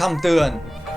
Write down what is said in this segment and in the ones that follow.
คำเตือน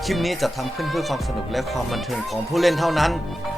คลิปนี้จะทำขึ้นเพื่อความสนุกและความบันเทิงของผู้เล่นเท่านั้น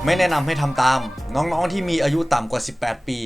ไม่แนะนำให้ทำตาม น้องๆที่มีอายุต่ำกว่า 18 ปี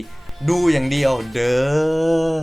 ดูอย่างเดียวเด้อ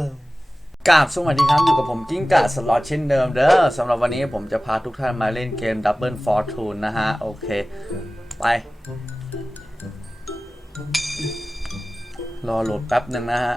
กราบสวัสดีครับอยู่กับผมกิ้งกะสล็อตเช่นเดิมเด้อสำหรับวันนี้ผมจะพาทุกท่านมาเล่นเกม Double Fortune นะฮะ โอเค ไป รอโหลดแป๊บหนึ่งนะฮะ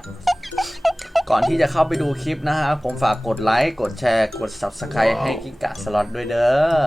ก่อนที่จะเข้าไปดูคลิปนะฮะผมฝากกดไลค์ กดแชร์ กด Subscribe ให้กิกะสล็อตด้วยเด้อ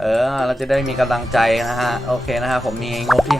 เออ เราจะได้มีกำลังใจนะฮะ โอเคนะฮะ ผมมีงบที่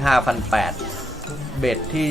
5,800 เบ็ดที่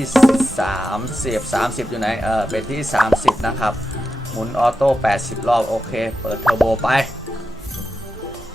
30 30 อยู่ไหน เออ เบ็ดที่ 30 นะครับ หมุนออโต้ 80 รอบ โอเค เปิดเทอร์โบไป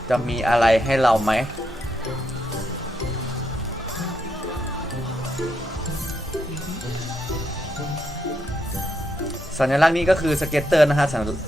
จะมีอะไรให้เราไหม สัญลักษณ์นี้ก็คือสเก็ตเตอร์นะฮะ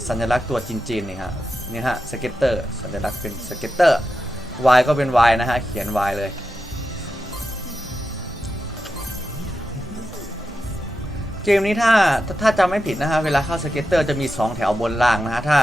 สัญลักษณ์ตัวจีนๆนี่ฮะนี่ฮะสเก็ตเตอร์สัญลักษณ์เป็นสเก็ตเตอร์ Y ก็เป็น Y นะฮะเขียน Y เลยเกมนี้ถ้าถ้าจำไม่ผิดนะฮะเวลาเข้าสเก็ตเตอร์จะมี 2 แถวบนล่างนะฮะถ้า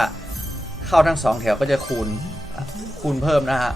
เข้าทั้ง 2 แถวก็จะคูณคูณเพิ่มนะฮะ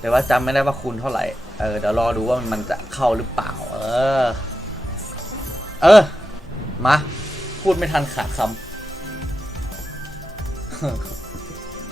แต่ว่าจำไม่ได้ว่าคูณเท่าไหร่เออเดี๋ยวรอดูว่ามันจะเข้าหรือเปล่า เออ เออมา พูดไม่ทันขาดคำ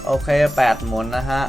โอเคแปดหมุนนะฮะ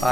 ไป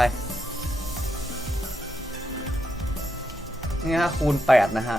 นี่ฮะคูณแปดนะฮะ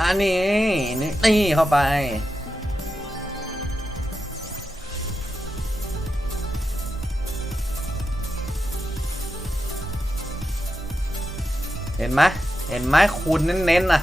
อันนี้นี่เข้าไป เห็นไหมเห็นไหมคูณเน้นๆนะ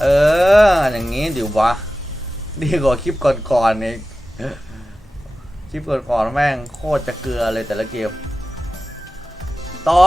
เออ อย่างนี้ดิวะดีกว่าคลิปก่อนๆนี่คลิปก่อนๆแม่งโคตรจะเกลือเลยแต่ละเกมต่อ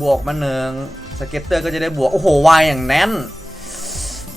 บวกมาหนึ่งสเก็ตเตอร์ก็จะได้บวก โอ้โห วายอย่างแน่น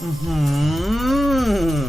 อื้อหือ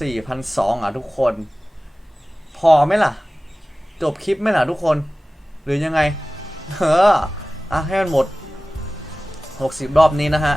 สี่พันสองอะทุกคน พอไหมล่ะ จบคลิปไหมล่ะทุกคน หรือยังไง เอออะให้มันหมด 60 รอบนี้นะฮะ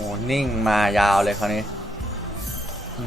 หนิ่งมายาวเลยคราวนี้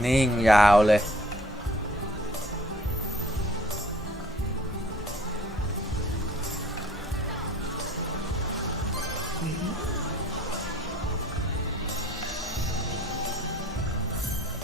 นิ่งยาวเลย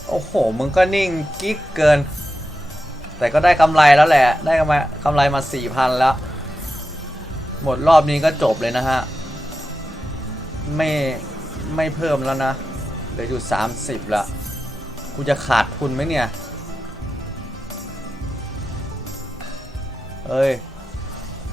โอ้โห มึงก็นิ่งกิ๊กเกิน แต่ก็ได้กำไรแล้วแหละ ได้กำไรกำไรมาสี่พันแล้ว หมดรอบนี้ก็จบเลยนะฮะ ไม่ ไม่เพิ่มแล้วนะเหลืออยู่สามสิบละกูจะขาดทุนไหมเนี่ยเอ้ย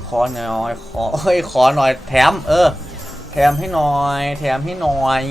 ขอหน่อยขอเอ้ยขอหน่อยแถม เออ แถมให้หน่อย แถมให้หน่อย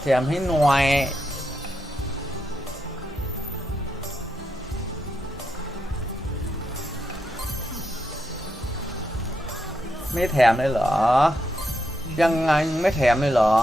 แถมให้หน่อยไม่แถมเลยเหรอ ยังไงไม่แถมเลยเหรอ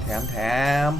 แถมแถม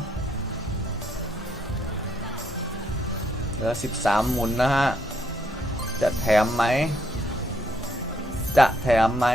เหลือสิบสามหมุนนะฮะ จะแถมไหม จะแถมไหม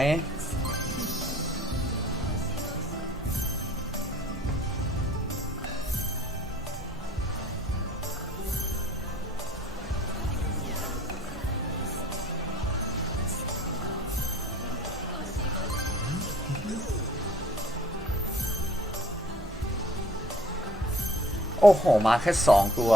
โอ้โห มาแค่สองตัว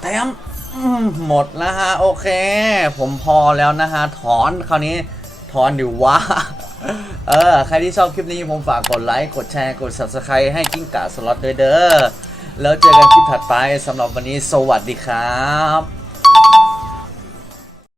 แถมอืมหมดนะฮะ โอเค ผมพอแล้วนะฮะ ถอนคราวนี้ถอนดิวะเออ ใครที่ชอบคลิปนี้ผมฝากกดไลค์ กดแชร์ กด subscribe ให้กิ้งก่าสล็อตด้วยเด้อ แล้วเจอกันคลิปถัดไปสำหรับวันนี้สวัสดีครับ